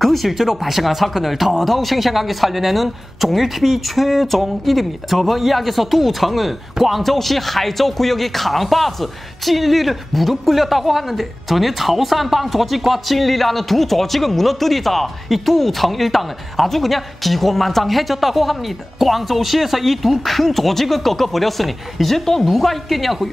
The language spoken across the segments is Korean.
그 실제로 발생한 사건을 더더욱 생생하게 살려내는 종일TV 최종 1위입니다. 저번 이야기에서 두청은 광저우시 하이저우 구역의 강바즈 찐리를 무릎 꿇렸다고 하는데 전에 자오산방 조직과 찐리라는 두 조직을 무너뜨리자 이 두청 일당은 아주 그냥 기곤만장해졌다고 합니다. 광저우시에서 이 두 큰 조직을 꺾어버렸으니 이제 또 누가 있겠냐고요.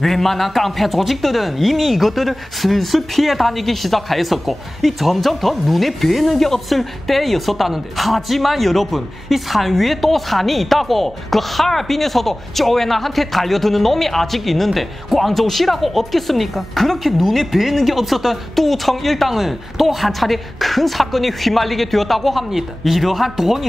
웬만한 깡패 조직들은 이미 이것들을 슬슬 피해 다니기 시작하였었고 이 점점 더 눈에 뵈는 게 없을 때였었다는데 하지만 여러분 이 산 위에 또 산이 있다고 그 하얼빈에서도 쪼에나한테 달려드는 놈이 아직 있는데 광저우시라고 없겠습니까? 그렇게 눈에 뵈는 게 없었던 뚜청 일당은 또 한 차례 큰 사건에 휘말리게 되었다고 합니다. 이러한 돈이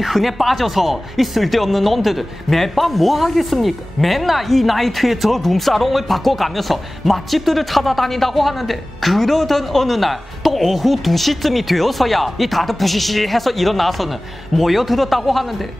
흔해 빠져서 이 쓸데없는 놈들은 매일 밤뭐 하겠습니까? 맨날 이 나이트의 저 룸사롱을 바꿔가면서 맛집들을 찾아다닌다고 하는데 그러던 어느 날 또 오후 2시쯤이 되어서야 이 다들 부시시 해서 일어나서는 모여들었다고 하는데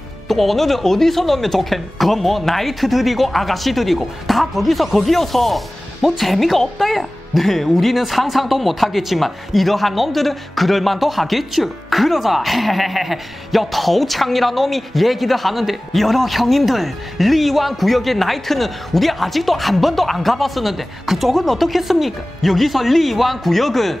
또 오늘은 어디서 놀면 좋겠니? 그건 뭐 나이트들이고 아가씨들이고 다 거기서 거기여서 뭐 재미가 없다 야. 네, 우리는 상상도 못하겠지만 이러한 놈들은 그럴만도 하겠죠. 그러자 헤헤헤헤 여 더우창이란 놈이 얘기를 하는데 여러 형님들 리완 구역의 나이트는 우리 아직도 한 번도 안 가봤었는데 그쪽은 어떻겠습니까? 여기서 리완 구역은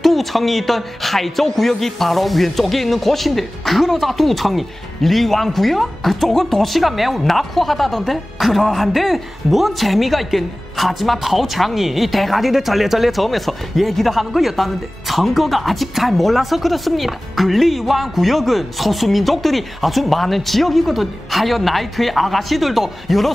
두청이 있던 하이조 구역이 바로 왼쪽에 있는 곳인데 그러자 두청이 리완 구역? 그쪽은 도시가 매우 낙후하다던데 그러한데 뭔 재미가 있겠네. 하지만 타오창이 이 대가리를 절레절레 저으면서 얘기를 하는 거였다는데 정거가 아직 잘 몰라서 그렇습니다. 글리완 구역은 소수민족들이 아주 많은 지역이거든요. 하여 나이트의 아가씨들도 여러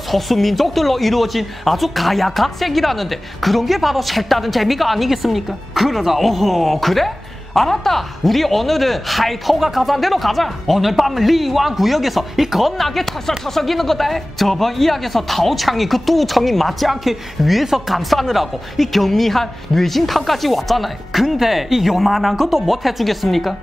소수민족들로 이루어진 아주 가야각색이라는데 그런 게 바로 색다른 재미가 아니겠습니까? 그러자 오호 그래? 알았다. 우리 오늘은 하이터가 가자는 대로 가자. 오늘 밤은 리완 구역에서 이 겁나게 털썩털썩이는 거다. 저번 이야기에서 타오창이 그 뚜청이 맞지 않게 위에서 감싸느라고 이 경미한 뇌진탕까지 왔잖아요. 근데 이 요만한 것도 못 해주겠습니까?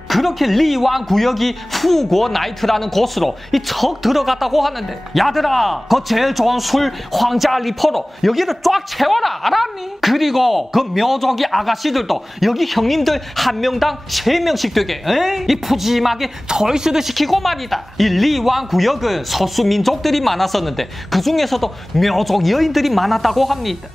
그렇게 리완 구역이 후고 나이트라는 곳으로 이 척 들어갔다고 하는데 야들아 그 제일 좋은 술 皇家礼炮로 여기를 쫙 채워라 알았니? 그리고 그 묘족이 아가씨들도 여기 형님들 한명 당 세명씩 되게 에이? 이 푸짐하게 choice를 시키고 말이다. 이 리완 구역은 소수민족들이 많았었는데 그 중에서도 묘족 여인들이 많았다고 합니다.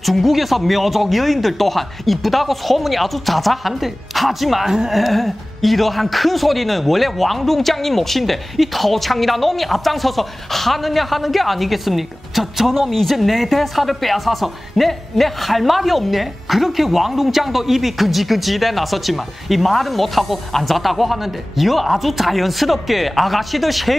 중국에서 묘족 여인들 또한 이쁘다고 소문이 아주 자자한데 하지만 이 러한 큰 소리는 원래 왕룽장님 몫인데 이 터창이란 놈이 앞장서서 하느냐 하는 게 아니겠습니까? 저, 저놈이 이제 내 대사를 빼앗아서 내, 내 할 말이 없네? 그렇게 왕룽장도 입이 근질근질해 나섰지만 이 말은 못하고 앉았다고 하는데 이어 아주 자연스럽게 아가씨들 세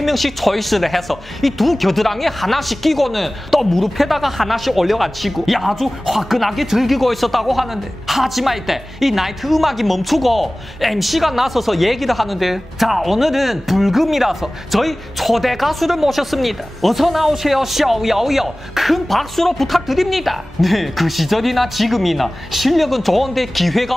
명씩 초이스를 해서 이 두 겨드랑이 하나씩 끼고는 또 무릎에다가 하나씩 올려가지고 이 아주 화끈하게 즐기고 있었다고 하는데 하지만 이때 이 나이트 음악이 멈추고 MC가 나서 서 얘기를 하는데 자 오늘은 불금이라서 저희 초대 가수를 모셨습니다. 어서 나오세요. 샤오야오요 큰 박수로 부탁드립니다. 네 그 시절이나 지금이나 실력은 좋은데 기회가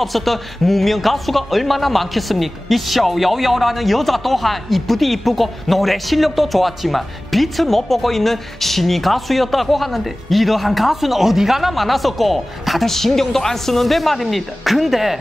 없었던 무명 가수가 얼마나 많겠습니까? 이 샤오야오요라는 여자 또한 이쁘디 이쁘고 노래 실력도 좋았지만 빛을 못 보고 있는 신인 가수였다고 하는데 이러한 가수는 어디 가나 많았었고 다들 신경도 안 쓰는데 말입니다. 근데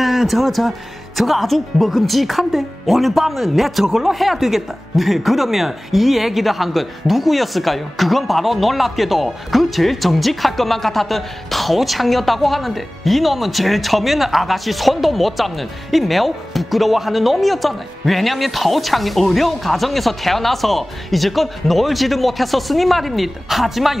저저 저 거 아주 먹음직한데 오늘 밤은 내 저걸로 해야 되겠다. 네, 그러면 이 얘기를 한 건 누구였을까요? 그건 바로 놀랍게도 그 제일 정직할 것만 같았던 타오창이었다고 하는데 이 놈은 제일 처음에는 아가씨 손도 못 잡는 이 매우 부끄러워하는 놈이었잖아요. 왜냐하면 타오창이 어려운 가정에서 태어나서 이제껏 놀지도 못했었으니 말입니다. 하지만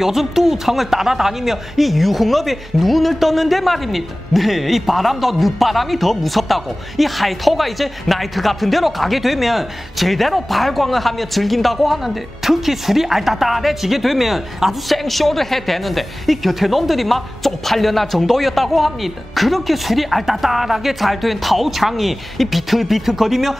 요즘 뚜청을 따라다니며 이 유흥업에 눈을 떴는데 말입니다. 네, 이 바람도 늦바람이 더 무섭다고 이 하이터가 이제 나이트 같은 데로 가게 되면 제대로 발광을 하며 즐긴다고 하는데 특히 술이 알따따해지게 되면 아주 생쇼를 해 대는데 이 곁에 놈들이 막 쪽팔려날 정도였다고 합니다. 그렇게 술이 알따따하게 잘 된 타오창이 이 비틀비틀 거리며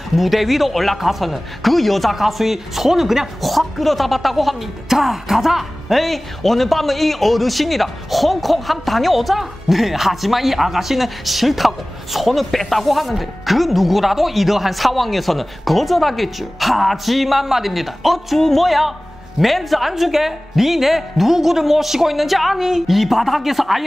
무대 위로 올라가서는 그 여자 가수의 손을 그냥 확 끌어잡았다고 합니다. 자 가자. 에이 오늘 밤은 이 어르신이랑 홍콩 함 다녀오자. 네 하지만 이 아가씨는 싫다고 손을 뺐다고 하는데 그 누구라도 이러한 상황에서는 거절하겠죠. 하지만 말입니다. 어쭈 뭐야? 멘트 안 주게? 니네 누구를 모시고 있는지 아니? 이 바닥에서 아예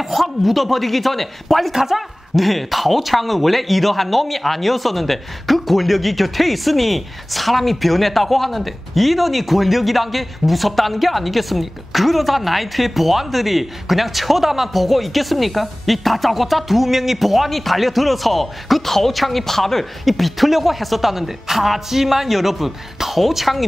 확 묻어버리기 전에 빨리 가자! 네, 타오창은 원래 이러한 놈이 아니었었는데 그 권력이 곁에 있으니 사람이 변했다고 하는데 이러니 권력이란 게 무섭다는 게 아니겠습니까? 그러자 나이트의 보안들이 그냥 쳐다만 보고 있겠습니까? 이 다짜고짜 두 명이 보안이 달려들어서 그 타오창이 팔을 이 비틀려고 했었다는데 하지만 여러분 타오창이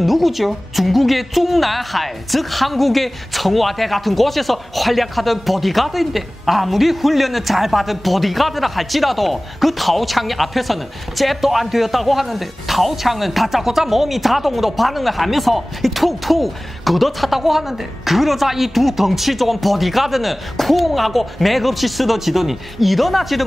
누구죠? 중국의 중난하이 즉 한국의 청와대 같은 곳에서 활약하던 보디가드인데 아무리 훈련을 잘 받은 보디가드 라 할지라도 그 타오창이 앞에서는 잽도 안 되었다고 하는데 타오창은 다짜고짜 몸이 자동으로 반응을 하면서 이 툭툭 걷어찼다고 하는데 그러자 이 두 덩치 좋은 보디가드는 쿵 하고 맥없이 쓰러지더니 일어나지를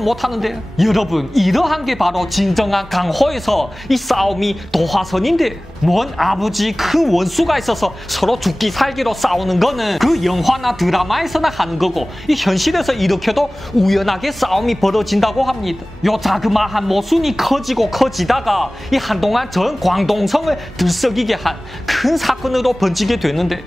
못하는데 여러분 이러한 게 바로 진정한 강호에서 이 싸움이 도화선인데 뭔 아버지 큰 원수가 있어서 서로 죽기 살기로 싸우는 거는 그 영화나 드라마에서나 하는 거고 이 현실에서 이렇게도 우연하게 싸움이 벌어진다고 합니다. 요 자그마한 모순이 커지고 커지다가 이 한동안 전 광동성을 들썩이게 한 큰 사건으로 번지게 되는데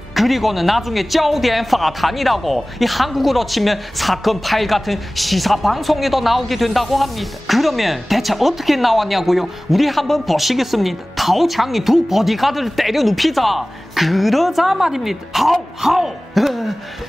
그리고는 나중에 짜오디엔 파탄이라고 이 한국으로 치면 사건 파일 같은 시사 방송에도 나오게 된다고 합니다. 그러면 대체 어떻게 나왔냐고요? 우리 한번 보시겠습니다. 타오창이 두 보디가드를 때려 눕히자 그러자 말입니다. 하우 하우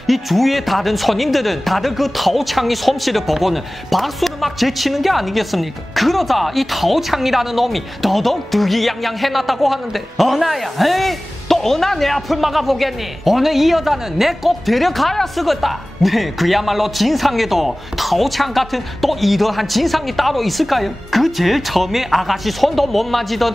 이 주위의 다른 손님들은 다들 그 타오창이 솜씨를 보고는 박수를 막 제치는 게 아니겠습니까? 그러자 이 타오창이라는 놈이 더더욱 득의양양 해놨다고 하는데 어나야 에이 또 어나 내 앞을 막아보겠니? 오늘 이 여자는 내 꼭 데려가야 쓰겠다. 네, 그야말로 진상에도 타오창 같은 또 이러한 진상이 따로 있을까요? 그 제일 처음에 아가씨 손도 못 만지던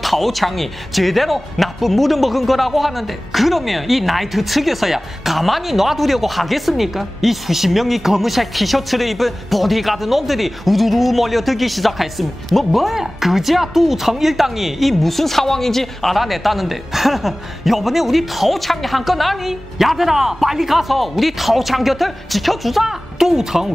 타오창이 제대로 나쁜 물을 먹은 거라고 하는데 그러면 이 나이트 측에서야 가만히 놔두려고 하겠습니까? 이 수십 명이 검은색 티셔츠를 입은 보디가드 놈들이 우르르 몰려들기 시작했으면 뭐 뭐야? 그제야 뚜청 일당이 이 무슨 상황인지 알아냈다는데 요번 에 우리 타오창이 한건 아니? 야들아 빨리 가서 우리 타오창 곁을 지켜주자. 뚜청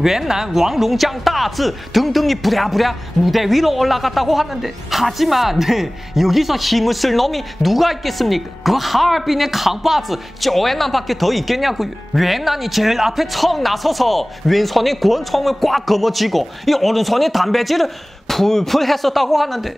웬난 왕롱장 따즈 등등이 부랴부랴 무대 위로 올라갔다고 하는데 하지만 네, 여기서 힘을 쓸 놈이 누가 있겠습니까? 그 하얼빈의 강바즈 쪼엔난밖에 더 있겠냐고요. 웬난이 제일 앞에 척 나서서 왼손에 권총을 꽉 거머쥐고 이 오른손에 담배질을 풀풀 했었다고 하는데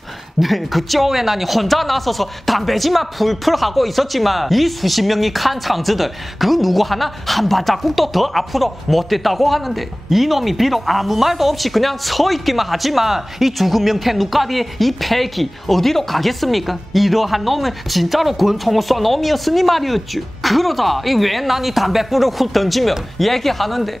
네, 그 쪼에난이 혼자 나서서 담배지만 풀풀 하고 있었지만 이 수십 명이 칸 창즈들 그 누구 하나 한 발자국도 더 앞으로 못 됐다고 하는데 이놈이 비록 아무 말도 없이 그냥 서 있기만 하지만 이 죽은 명태 눈가리의 이 팩이 어디로 가겠습니까? 이러한 놈은 진짜로 권총을 쏜 놈이었으니 말이었죠. 그러자 이 웬난이 담배불을 훅 던지며 얘기하는데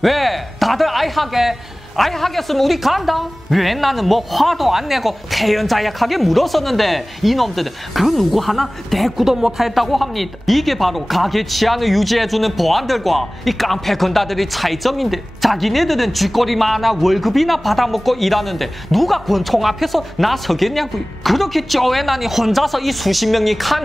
왜 다들 아이하게 아이 하겠으면 우리 간다. 쪼외나는 뭐 화도 안 내고 태연자약하게 물었었는데 이놈들은 그 누구 하나 대꾸도 못했다고 합니다. 이게 바로 가게 치안을 유지해주는 보안들과 이 깡패 건달들의 차이점인데 자기네들은 쥐꼬리만한 월급이나 받아먹고 일하는데 누가 권총 앞에서 나서겠냐고요. 그렇게 쪼외나니 혼자서 이 수십 명이 看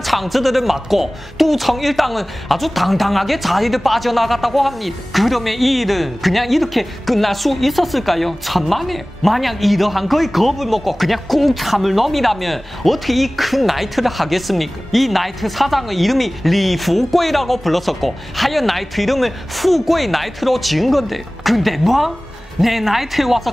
场子들을 막고 뚜청 일당은 아주 당당하게 자리를 빠져나갔다고 합니다. 그러면 이 일은 그냥 이렇게 끝날 수 있었을 있을까요? 천만에요. 만약 이러한 거에 겁을 먹고 그냥 꾹 참을 놈이라면 어떻게 이 큰 나이트를 하겠습니까? 이 나이트 사장의 이름이 리후꼬이라고 불렀었고 하얀 나이트 이름을 후꼬이 나이트로 지은 건데 근데 뭐? 내 나이트에 와서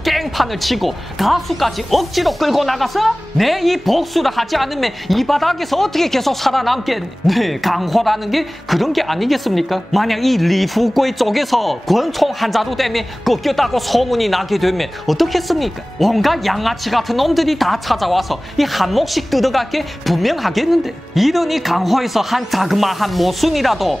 깽판을 치고 가수까지 억지로 끌고 나가서 내 이 복수를 하지 않으면 이 바닥에서 어떻게 계속 살아남겠니? 네, 강호라는 게 그런 게 아니겠습니까? 만약 이 리후고의 쪽에서 권총 한 자루 때문에 꺾였다고 소문이 나게 되면 어떻겠습니까? 온갖 양아치 같은 놈들이 다 찾아와서 이 한 몫씩 뜯어갈 게 분명하겠는데 이러니 강호에서 한 자그마한 모순이라도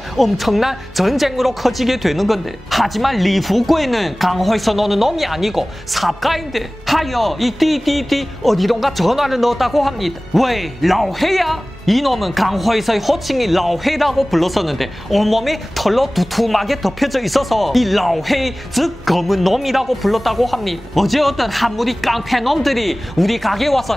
엄청난 전쟁으로 커지게 되는 건데 하지만 리후고에는 강호에서 노는 놈이 아니고 사업가인데 하여 이 띠띠띠 어디론가 전화를 넣었다고 합니다. 왜? 라오해야? 이놈은 강호에서의 호칭이 라오헤이라고 불렀었는데 온몸이 털로 두툼하게 덮여져 있어서 이 라오헤이 즉 검은 놈이라고 불렀다고 합니다. 어제 어떤 한 무리 깡패 놈들이 우리 가게에 와서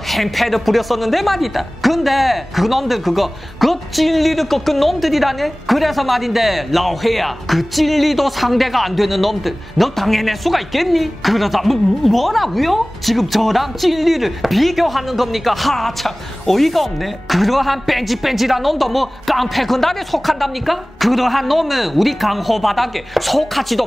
행패를 부렸었는데 말이다. 근데 그 놈들 그거 그 찔리를 꺾은 놈들이라네. 그래서 말인데 라오헤야 그 찔리도 상대가 안 되는 놈들 너 당해낼 수가 있겠니? 그러자 뭐, 뭐라고요? 지금 저랑 찔리를 비교하는 겁니까? 하참 어이가 없네. 그러한 뺀질뺀질한 놈도 뭐 깡패 근단에 속한답니까? 그러한 놈은 우리 강호 바닥에 속하지도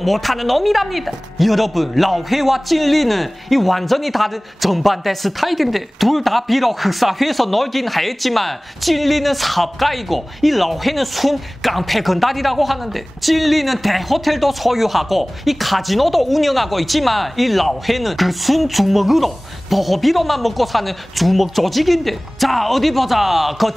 못하는 놈이랍니다. 여러분, 라회와 찐리는 이 완전히 다른 전반대 스타일인데 둘 다 비록 흑사회에서 놀긴 하였지만 찐리는 사업가이고 이 라회는 순 깡패 근단이라고 하는데 찐리는 대호텔도 소유하고 이 카지노도 운영하고 있지만 이 라회는 그 순 주먹으로 보비로만 먹고 사는 주먹 조직인데. 자 어디 보자. 그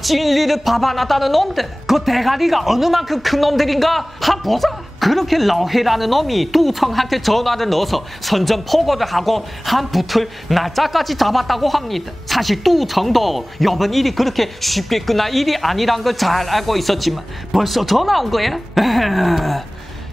찐리를 밥안왔다는 놈들. 그 대가리가 어느 만큼 큰 놈들인가? 한 보자. 그렇게 라회라는 놈이 뚜청한테 전화를 넣어서 선전포고를 하고 한 붙을 날짜까지 잡았다고 합니다. 사실 뚜청도 이번 일이 그렇게 쉽게 끝날 일이 아니란 걸 잘 알고 있었지만 벌써 전화 온 거야? 에헤.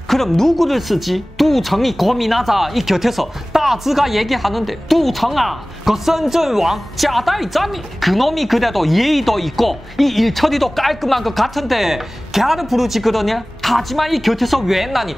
그럼 누구를 쓰지? 뚜청이 고민하자 이 곁에서 따즈가 얘기하는데 뚜청아 그 선전왕 짜다이잖니 그놈이 그래도 예의도 있고 이 일처리도 깔끔한 것 같은데 걔를 부르지 그러냐? 하지만 이 곁에서 왜 나니?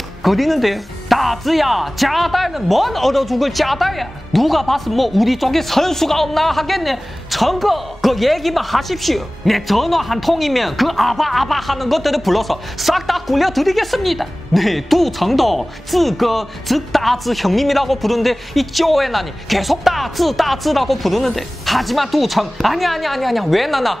거리는데 따즈야 짜다는 뭔 얼어 죽을 짜다야 누가 봤으면 뭐 우리 쪽에 선수가 없나 하겠네. 전거 그 얘기만 하십시오. 내 전화 한 통이면 그 아바 아바 하는 것들을 불러서 싹 다 굴려드리겠습니다. 네 두 정도 즈거 즉 따즈 형님이라고 부르는데 이 쪼에나니 계속 따즈 따즈라고 부르는데 하지만 두청 아니 아니 아니 아니 왜 나나?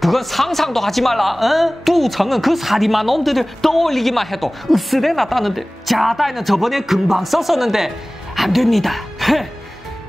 그건 상상도 하지 말라. 어? 두청은 그 사리만 놈들을 떠올리기만 해도 으스레 났다는데. 자다에는 저번에 금방 썼었는데 안 됩니다. 헤.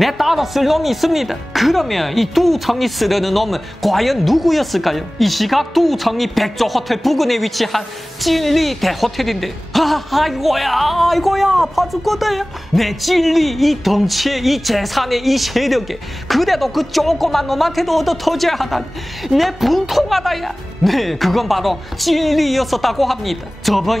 내 따로 쓸 놈이 있습니다. 그러면 이 두청이 쓰려는 놈은 과연 누구였을까요? 이 시각 두청이 백조 호텔 부근에 위치한 찐리 대호텔인데 아, 아이고야 아이고야 봐죽거다 내 찐리 이 덩치에 이 재산에 이 세력에 그래도 그 조그만 놈한테도 얻어 터져야 하다니 내 분통하다야 네 그건 바로 찐리였었다고 합니다. 저번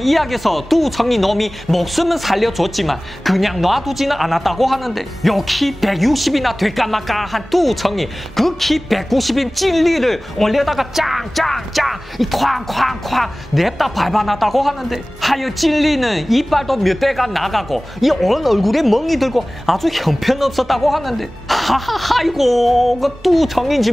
이야기에서 두청이 놈이 목숨은 살려줬지만 그냥 놔두지는 않았다고 하는데 요키 160이나 될까 말까 한 뚜청이 그 키 190인 찐리를 올려다가 짱짱짱 이 쾅쾅쾅 냅다 밟아놨다고 하는데 하여 찐리는 이빨도 몇 대가 나가고 이온 얼굴에 멍이 들고 아주 형편없었다고 하는데 하하하이고 그 뚜청인지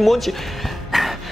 뭔지.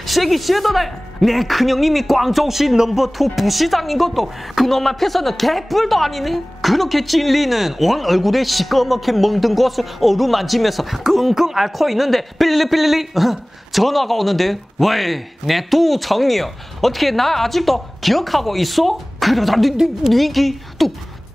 세긴 세더라 내 큰형님이 광저우시 number two 부시장인 것도 그놈 앞에서는 개뿔도 아니네. 그렇게 찔리는 온 얼굴에 시꺼멓게 멍든 곳을 어루만지면서 끙끙 앓고 있는데 삐리리삐리리 어, 전화가 오는데 왜? 내 두 정이요. 어떻게 나 아직도 기억하고 있어? 그러다 니, 니, 니기 또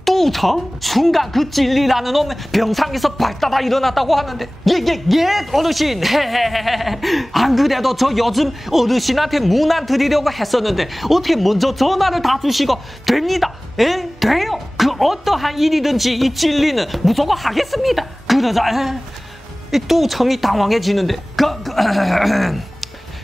뚜청? 순간 그 찔리라는 놈은 병상에서 발따다 일어났다고 하는데 예예예 예, 예, 어르신 안 그래도 저 요즘 어르신한테 문안 드리려고 했었는데 어떻게 먼저 전화를 다 주시고 됩니다 에? 돼요 그 어떠한 일이든지 이 찔리는 무조건 하겠습니다 그러자 에? 이 뚜청이 당황해지는데 그, 그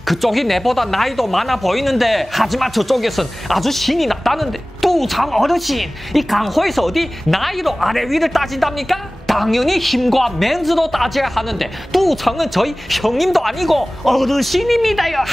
그쪽이 내보다 나이도 많아 보이는데 하지만 저쪽에선 아주 신이 났다는데 뚜장 어르신 이 강호에서 어디 나이로 아래 위를 따진답니까? 당연히 힘과 멘즈로 따져야 하는데 뚜청은 저희 형님도 아니고 어르신입니다요.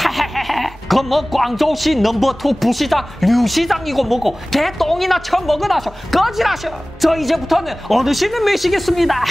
그건 뭐 광저우시 number two 부시장 류시장이고 뭐고 개똥이나 처먹으라셔 꺼지라셔. 저 이제부터는 어르신을 모시겠습니다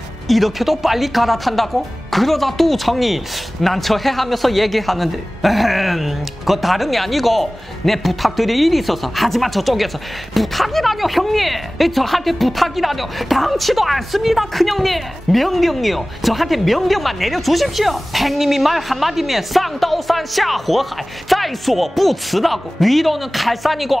이렇게도 빨리 갈아탄다고? 그러자 또 정이 난처해하면서 얘기하는데 에헴, 그거 다른 게 아니고 내 부탁드릴 일이 있어서 하지만 저쪽에서 부탁이라뇨 형님. 저한테 부탁이라뇨. 당치도 않습니다 큰형님. 명령이요. 저한테 명령만 내려주십시오. 행님이 말 한마디면 쌍다오산 샤호할 짤수어부츠라고. 위로는 칼산이고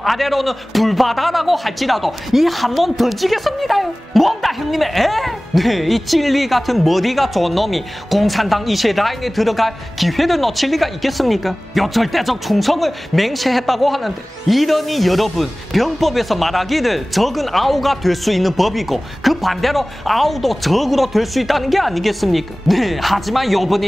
아래로는 불바다라고 할지라도 이 한 몸 던지겠습니다요 뭔다 뭐 형님의 에? 네, 이 찔리 같은 머리가 좋은 놈이 공산당 이세 라인에 들어갈 기회를 놓칠 리가 있겠습니까? 요절대적 충성을 맹세했다고 하는데 이러니 여러분 병법에서 말하기를 적은 아우가 될 수 있는 법이고 그 반대로 아우도 적으로 될 수 있다는 게 아니겠습니까? 네 하지만 요번에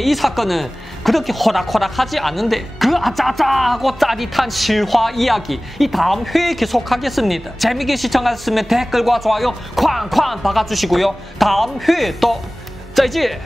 이 사건은 그렇게 호락호락하지 않은데 그 아짜아짜하고 짜릿한 실화 이야기 이 다음 회에 계속하겠습니다. 재밌게 시청하셨으면 댓글과 좋아요 쾅쾅 박아주시고요. 다음 회에 또再见。